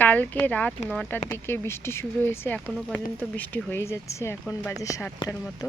কালকে রাত নটার দিকে বৃষ্টি শুরু হয়েছে এখনও পর্যন্ত বৃষ্টি হয়ে যাচ্ছে, এখন বাজে সাতটার মতো।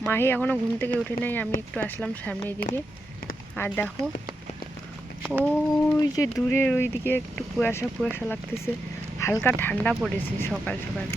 মাহি এখনও ঘুম থেকে উঠে নাই, আমি একটু আসলাম সামনের দিকে। আর দেখো, ওই যে দূরের ওই দিকে একটু কুয়াশা কুয়াশা লাগতেছে, হালকা ঠান্ডা পড়েছে সকাল সকাল।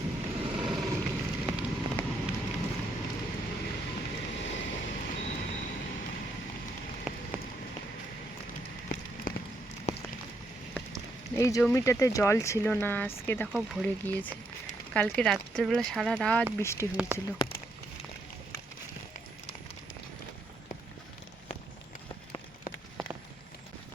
এই জমিটাতে জল ছিল না, আজকে দেখো ভরে গিয়েছে। কালকে রাত্রেবেলা সারা রাত বৃষ্টি হয়েছিল।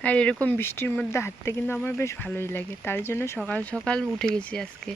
আর এরকম বৃষ্টির মধ্যে হাঁটতে কিন্তু আমার বেশ ভালোই লাগে। তার জন্য সকাল সকাল উঠে গেছি আজকে।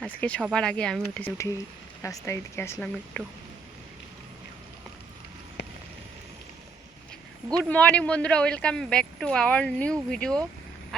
আজকে সবার আগে আমি উঠেছি উঠে রাস্তায় দিকে আসলাম একটু। গুড মর্নিং বন্ধুরা welcome back to our new video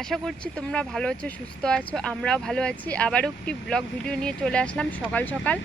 আশা করছি তোমরা ভালো আছো, সুস্থ আছো, আমরাও ভালো আছি। আবারও একটি ব্লগ ভিডিও নিয়ে চলে আসলাম সকাল সকাল।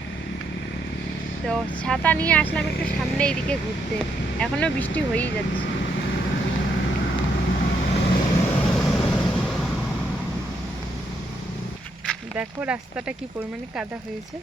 তো ছাতা নিয়ে আসলাম একটু সামনে এইদিকে ঘুরতে। এখনও বৃষ্টি হয়েই যাচ্ছে। দেখো রাস্তাটা কি পরিমাণে কাদা হয়েছে।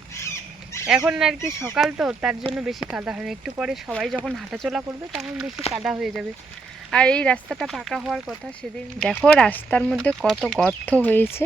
এখন আর কি সকাল তো, তার জন্য বেশি কাদা হয় না। একটু পরে সবাই যখন হাঁটাচলা করবে, তখন বেশি কাদা হয়ে যাবে। আর এই রাস্তাটা পাকা হওয়ার কথা সেদিন দেখো, রাস্তার মধ্যে কত গর্ত হয়েছে।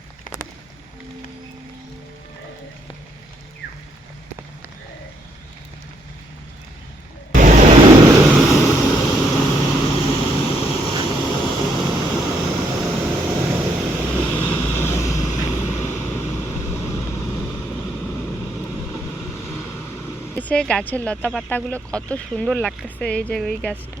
এসে গাছের লতা পাতাগুলো কত সুন্দর লাগতেছে এই যে ওই গাছটা।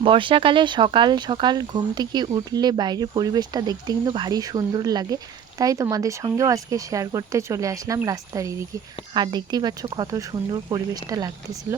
বর্ষাকালে সকাল সকাল ঘুম থেকে উঠলে বাইরের পরিবেশটা দেখতে কিন্তু ভারী সুন্দর লাগে। তাই তোমাদের সঙ্গেও আজকে শেয়ার করতে চলে আসলাম রাস্তার এদিকে। আর দেখতেই পাচ্ছ কত সুন্দর পরিবেশটা লাগতেছিল।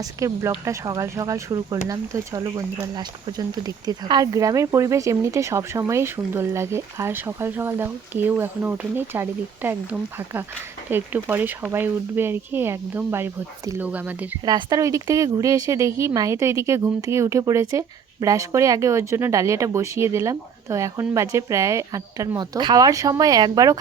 আজকে ব্লগটা সকাল সকাল শুরু করলাম, তো চলো বন্ধুরা লাস্ট পর্যন্ত দেখতে থাকো। আর গ্রামের পরিবেশ এমনিতে সব সময়ই সুন্দর লাগে। আর সকাল সকাল দেখো, কেউ এখনও ওঠেনি, চারিদিকটা একদম ফাঁকা। তো একটু পরে সবাই উঠবে আর কি, একদম বাড়ি ভর্তি লোক আমাদের। রাস্তার ওই দিক থেকে ঘুরে এসে দেখি, মাহি তো এইদিকে ঘুম থেকে উঠে পড়েছে। ব্রাশ করে আগে ওর জন্য ডালিয়াটা বসিয়ে দিলাম। তো এখন বাজে প্রায় আটটার মতো। খাওয়ার সময় একবারও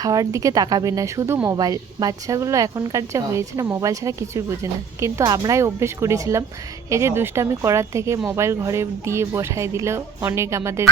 খাওয়ার দিকে তাকাবে না, শুধু মোবাইল। বাচ্চাগুলো এখনকার যা হয়েছে না, মোবাইল ছাড়া কিছুই বোঝে না। কিন্তু আমরাই অভ্যেস করেছিলাম, এই যে দুষ্টামি করার থেকে মোবাইল ঘরে দিয়ে বসাই দিল অনেক আমাদের।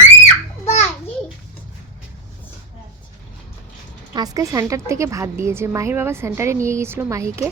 আজকে সেন্টার থেকে ভাত দিয়েছে। মাহির বাবা সেন্টারে নিয়ে গিয়েছিল মাহিকে।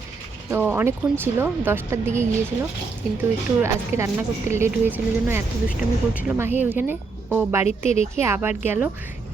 তো অনেকক্ষণ ছিল, দশটার দিকে গিয়েছিল, কিন্তু একটু আজকে রান্না করতে লেট হয়েছিল জন্য এত দুষ্টামি করছিল মাহি, ওইখানে ও বাড়িতে রেখে আবার গেল,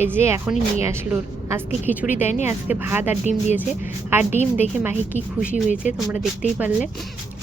এই যে এখনই নিয়ে আসলো। আজকে খিচুড়ি দেয়নি, আজকে ভাত আর ডিম দিয়েছে। আর ডিম দেখে মাহি কি খুশি হয়েছে, তোমরা দেখতেই পারলে।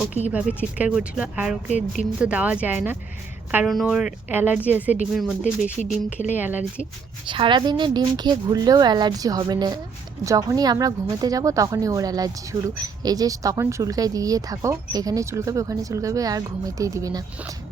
ও কীভাবে চিৎকার করছিল, আর ওকে ডিম তো দেওয়া যায় না, কারণ ওর অ্যালার্জি আছে ডিমের মধ্যে, বেশি ডিম খেলে অ্যালার্জি। সারাদিনে ডিম খেয়ে ঘুরলেও অ্যালার্জি হবে না। যখনই আমরা ঘুমাতে যাব, তখনই ওর অ্যালার্জি শুরু। এই যে তখন চুলকায় দিয়ে থাকো, এখানে চুলকাবে, ওখানে চুলকাবে, আর ঘুমাতেই দিবে না।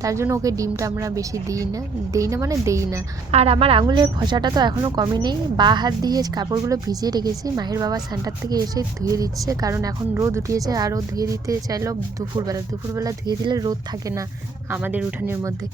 তার জন্য ওকে ডিমটা আমরা বেশি দিই না, দেই না মানে দেই না। আর আমার আঙুলের ফসাটা তো এখনও কমে নেই। বা হাত দিয়ে কাপড়গুলো ভিজিয়ে রেখেছি। মাহির বাবা সেন্টার থেকে এসে ধুয়ে দিচ্ছে, কারণ এখন রোদ উঠিয়েছে, আর ও ধুয়ে দিতে চাইলো দুপুরবেলা। দুপুরবেলা ধুয়ে দিলে রোদ থাকে না। আমাদের উঠানের মধ্যে।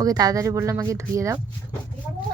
ওকে তাড়াতাড়ি বললাম, আগে ধুয়ে দাও।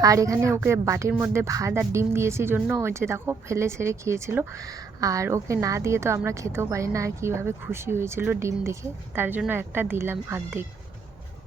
আর এখানে ওকে বাটির মধ্যে ভাত আর ডিম দিয়েছি জন্য। ওই যে দেখো, ফেলে ছেড়ে খেয়েছিল। আর ওকে না দিয়ে তো আমরা খেতেও পারি না, আর কীভাবে খুশি হয়েছিল ডিম দেখে। তার জন্য একটা দিলাম অর্ধেক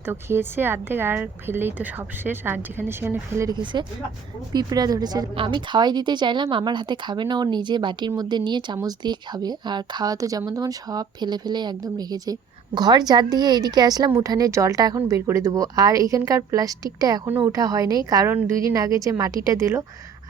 তো খেয়েছে অর্ধেক আর ফেলেই তো সব শেষ। আর যেখানে সেখানে ফেলে রেখেছে, পিঁপড়া ধরেছে। আমি খাওয়াই দিতে চাইলাম, আমার হাতে খাবে না। ও নিজে বাটির মধ্যে নিয়ে চামচ দিয়ে খাবে। আর খাওয়া তো যেমন তেমন সব ফেলে ফেলে একদম রেখেছে। ঘর ঝাড় দিয়ে এইদিকে আসলাম, উঠানের জলটা এখন বের করে দেবো। আর এখানকার প্লাস্টিকটা এখনও ওঠা হয়নি, কারণ দুই দিন আগে যে মাটিটা দিল,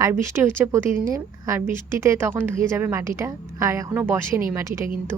আর বৃষ্টি হচ্ছে প্রতিদিনে, আর বৃষ্টিতে তখন ধুয়ে যাবে মাটিটা, আর এখনও বসেনি মাটিটা কিন্তু,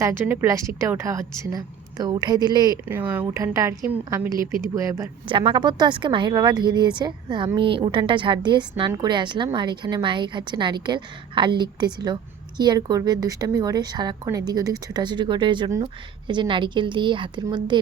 তার জন্য প্লাস্টিকটা ওঠা হচ্ছে না। তো উঠাই দিলে উঠানটা আর কি আমি লেপে দিব এবার। জামা কাপড় তো আজকে মাহির বাবা ধুয়ে দিয়েছে, আমি উঠানটা ঝাড় দিয়ে স্নান করে আসলাম, আর এখানে মাহি খাচ্ছে নারিকেল, আর লিখতেছিল কি আর করবে? দুষ্টামি করে, সারাক্ষণ এদিক ওদিক ছোটাছুটি করে। জন্য এই যে নারিকেল দিয়ে হাতের মধ্যে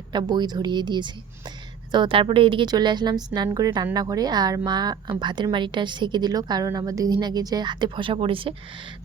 একটা বই ধরিয়ে দিয়েছে। তো তারপরে এদিকে চলে আসলাম স্নান করে রান্না করে আর মা ভাতের মাড়িটা সেঁকে দিল, কারণ আমার দুই দিন আগে যে হাতে ফসা পড়েছে,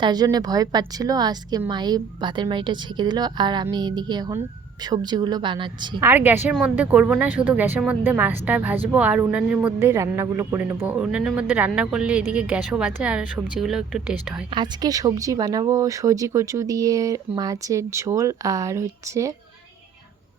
তার জন্য ভয় পাচ্ছিল। আজকে মায়ে ভাতের মাড়িটা ছেঁকে দিল। আর আমি এদিকে এখন সবজিগুলো বানাচ্ছি। আর গ্যাসের মধ্যে করব না শুধু গ্যাসের মধ্যে মাছটা ভাজবো আর উনানের মধ্যেই রান্নাগুলো করে নেব। উনানের মধ্যে রান্না করলে এদিকে গ্যাসও বাঁচে আর সবজিগুলো একটু টেস্ট হয়। আজকে সবজি বানাবো সজি কচু দিয়ে মাছের ঝোল আর হচ্ছে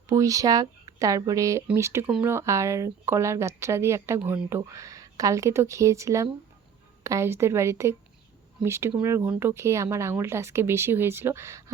পুঁই শাক তারপরে মিষ্টি কুমড়ো আর কলার গাত্রা দিয়ে একটা ঘন্ট। কালকে তো খেয়েছিলাম কায়েসদের বাড়িতে মিষ্টি কুমড়োর ঘন্ট খেয়ে আমার আঙুলটা আজকে বেশি হয়েছিল,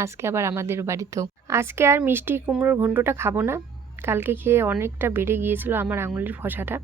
আজকে আবার আমাদের বাড়িতেও। আজকে আর মিষ্টি কুমড়োর ঘন্টটা খাব না, কালকে খেয়ে অনেকটা বেড়ে গিয়েছিল আমার আঙুলের ফসাটা।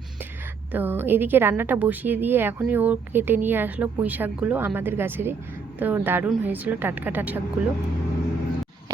তো এদিকে রান্নাটা বসিয়ে দিয়ে এখনই ও কেটে নিয়ে আসলো পুঁই শাকগুলো আমাদের গাছেরই। তো দারুণ হয়েছিল টাটকা টাট শাকগুলো।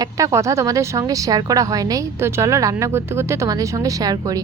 একটা কথা তোমাদের সঙ্গে শেয়ার করা হয় নাই, তো চলো রান্না করতে করতে তোমাদের সঙ্গে শেয়ার করি।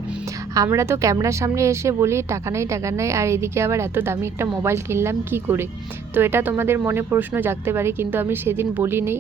আমরা তো ক্যামেরার সামনে এসে বলি, টাকা নাই টাকা নাই। আর এদিকে আবার এত দামি একটা মোবাইল কিনলাম, কি করে? তো এটা তোমাদের মনে প্রশ্ন জাগতে পারে, কিন্তু আমি সেদিন বলি নেই।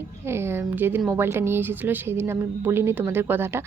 যেদিন মোবাইলটা নিয়ে এসেছিল, সেদিন আমি বলিনি তোমাদের কথাটা।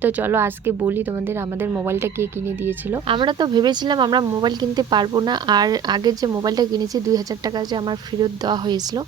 তো চলো আজকে বলি তোমাদের আমাদের মোবাইলটা কে কিনে দিয়েছিল। আমরা তো ভেবেছিলাম আমরা মোবাইল কিনতে পারব না, আর আগের যে মোবাইলটা কিনেছি, দুই হাজার টাকা যে আমার ফেরত দেওয়া হয়েছিল।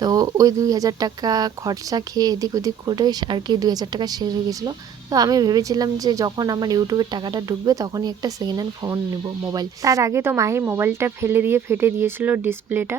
তো ওই দুই হাজার টাকা খরচা খেয়ে এদিক ওদিক করে আর কি দুই হাজার টাকা শেষ হয়ে গেছিল। তো আমি ভেবেছিলাম যে যখন আমার ইউটিউবের টাকাটা ঢুকবে তখনই একটা সেকেন্ড হ্যান্ড ফোন নেব মোবাইল তার আগে তো মাহি মোবাইলটা ফেলে দিয়ে, ফেটে দিয়েছিল ডিসপ্লেটা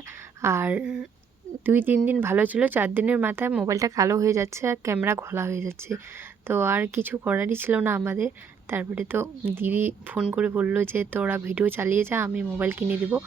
আর দুই, তিন দিন ভালো ছিল, চার দিনের মাথায় মোবাইলটা কালো হয়ে যাচ্ছে আর ক্যামেরা ঘোলা হয়ে যাচ্ছে। তো আর কিছু করারই ছিল না আমাদের। তারপরে তো দিদি ফোন করে বলল যে, তোরা ভিডিও চালিয়ে যা, আমি মোবাইল কিনে দেবো।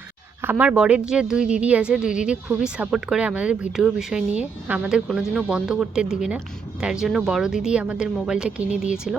আমার বরের যে দুই দিদি আছে, দুই দিদি খুবই সাপোর্ট করে আমাদের ভিডিওর বিষয় নিয়ে। আমাদের কোনোদিনও বন্ধ করতে দিবে না। তার জন্য বড় দিদি আমাদের মোবাইলটা কিনে দিয়েছিল।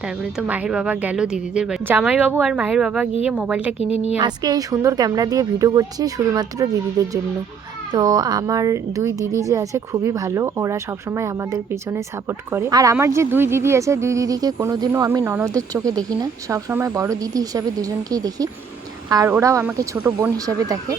তারপরে তো মাহের বাবা গেল দিদিদের বাড়ি। জামাইবাবু আর মাহের বাবা গিয়ে মোবাইলটা কিনে নিয়ে আজকে এই সুন্দর ক্যামেরা দিয়ে ভিডিও করছি শুধুমাত্র দিদিদের জন্য। তো আমার দুই দিদি যে আছে খুবই ভালো। ওরা সবসময় আমাদের পিছনে সাপোর্ট করে। আর আমার যে দুই দিদি আছে, দুই দিদিকে কোনোদিনও আমি ননদের চোখে দেখি না। সবসময় বড় দিদি হিসাবে দুজনকেই দেখি। আর ওরাও আমাকে ছোট বোন হিসাবে দেখে।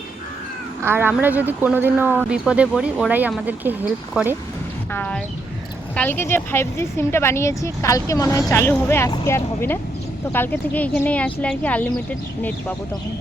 আর আমরা যদি কোনোদিনও বিপদে পড়ি, ওরাই আমাদেরকে হেল্প করে। আর কালকে যে ফাইভ জি সিমটা বানিয়েছি, কালকে মনে হয় চালু হবে, আজকে আর হবে না। তো কালকে থেকে এখানে আসলে আর কি আনলিমিটেড নেট পাবো তখন।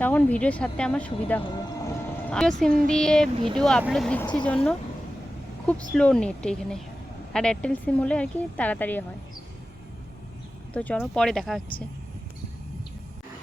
তখন ভিডিওর সাথে আমার সুবিধা হবে। জিও সিম দিয়ে ভিডিও আপলোড দিচ্ছি জন্য খুব স্লো নেট এখানে। আর এয়ারটেল সিম হলে আর কি তাড়াতাড়ি হয়। তো চলো পরে দেখা হচ্ছে।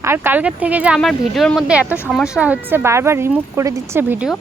আর কালকের থেকে যে আমার ভিডিওর মধ্যে এত সমস্যা হচ্ছে, বারবার রিমুভ করে দিচ্ছে ভিডিও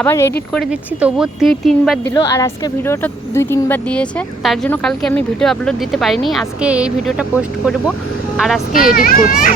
আবার এডিট করে দিচ্ছি, তবুও দুই তিনবার দিল। আর আজকে ভিডিওটা দুই, তিনবার দিয়েছে, তার জন্য কালকে আমি ভিডিও আপলোড দিতে পারিনি। আজকে এই ভিডিওটা পোস্ট করব আর আজকে এডিট করছি।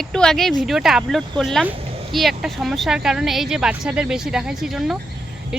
একটু আগে ভিডিওটা আপলোড করলাম, কি একটা সমস্যার কারণে এই যে বাচ্চাদের বেশি দেখাইছি জন্য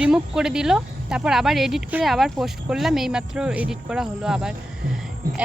রিমুভ করে দিল। তারপর আবার এডিট করে আবার পোস্ট করলাম এইমাত্র এডিট করা হলো আবার।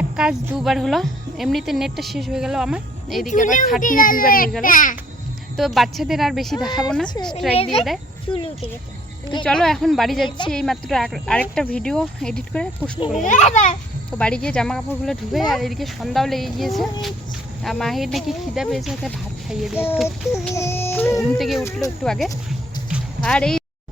এক কাজ দুবার হলো এমনিতে নেটটা শেষ হয়ে গেল আমার এইদিকে আবার খাটনি দুবার হয়ে গেল। তো বাচ্চাদের আর বেশি দেখাবো না স্ট্রাইক দিয়ে দেয়। তো চলো এখন বাড়ি যাচ্ছি এই মাত্র আরেকটা ভিডিও এডিট করে পোস্ট করব। তো বাড়ি গিয়ে জামা কাপড়গুলো ঢুকে আর এদিকে সন্ধ্যাও লেগে গিয়েছে। আর মাহির নাকি খিদা পেয়েছে ভাত খাইয়ে দিয়ে একটু ঘুম থেকে উঠল একটু আগে। আর এই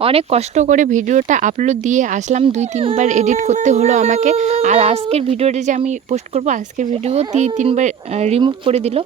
অনেক কষ্ট করে ভিডিওটা আপলোড দিয়ে আসলাম, দুই, তিনবার এডিট করতে হলো আমাকে। আর আজকের ভিডিওটা যে আমি পোস্ট করব, আজকের ভিডিও তিন তিনবার রিমুভ করে দিল।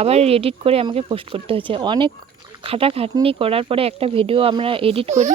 আবার এডিট করে আমাকে পোস্ট করতে হয়েছে। অনেক খাটাখাটনি করার পরে একটা ভিডিও আমরা এডিট করি।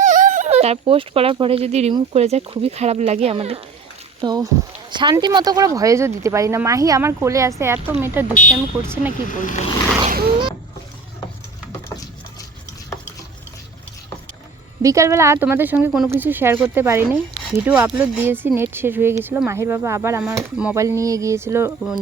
তার পোস্ট করার পরে যদি রিমুভ করে যায়, খুবই খারাপ লাগে আমাদের। তো শান্তি মতো করে ভয়েসও দিতে পারি না। মাহি, আমার কোলে আসে এত মেয়েটা দুষ্টামি করছে না, কি বলব? বিকালবেলা আর তোমাদের সঙ্গে কোনো কিছু শেয়ার করতে পারিনি। ভিডিও আপলোড দিয়েছি নেট শেষ হয়ে গেছিল। মাহির বাবা আবার আমার মোবাইল নিয়ে গিয়েছিল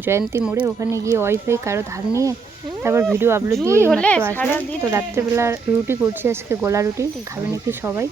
জয়ন্তী মোড়ে। ওখানে গিয়ে ওয়াইফাই কারও ধার নিয়ে তারপর ভিডিও আপলোড দিয়ে আসলাম। তো রাত্রেবেলা রুটি করছি আজকে গোলা রুটি। খাবে নাকি সবাই?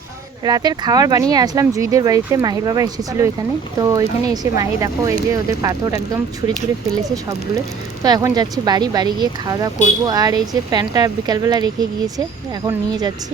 রাতের খাবার বানিয়ে আসলাম জুইদের বাড়িতে। মাহির বাবা এসেছিল এখানে। তো এখানে এসে মাহি দেখো এই যে ওদের পাথর একদম ছুঁড়ে ছুঁড়ে ফেলেছে সবগুলো। তো এখন যাচ্ছি বাড়ি বাড়ি গিয়ে খাওয়া দাওয়া করব। আর এই যে প্যান্টটা বিকালবেলা রেখে গিয়েছে এখন নিয়ে যাচ্ছি।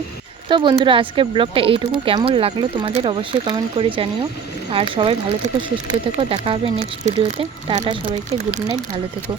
তো বন্ধুরা, আজকের ব্লগটা এইটুকু। কেমন লাগল তোমাদের অবশ্যই কমেন্ট করে জানিও। আর সবাই ভালো থেকো, সুস্থ থেকো। দেখা হবে নেক্সট ভিডিওতে টাটা সবাইকে গুড নাইট ভালো থেকো।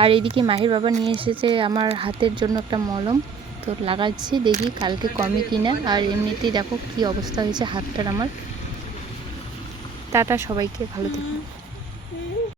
আর এইদিকে মাহির বাবা নিয়ে এসেছে আমার হাতের জন্য একটা মলম। তো লাগাচ্ছি দেখি কালকে কমে কিনা। আর এমনিতেই দেখো কি অবস্থা হয়েছে হাতটার আমার। টাটা সবাইকে, ভালো থেকো।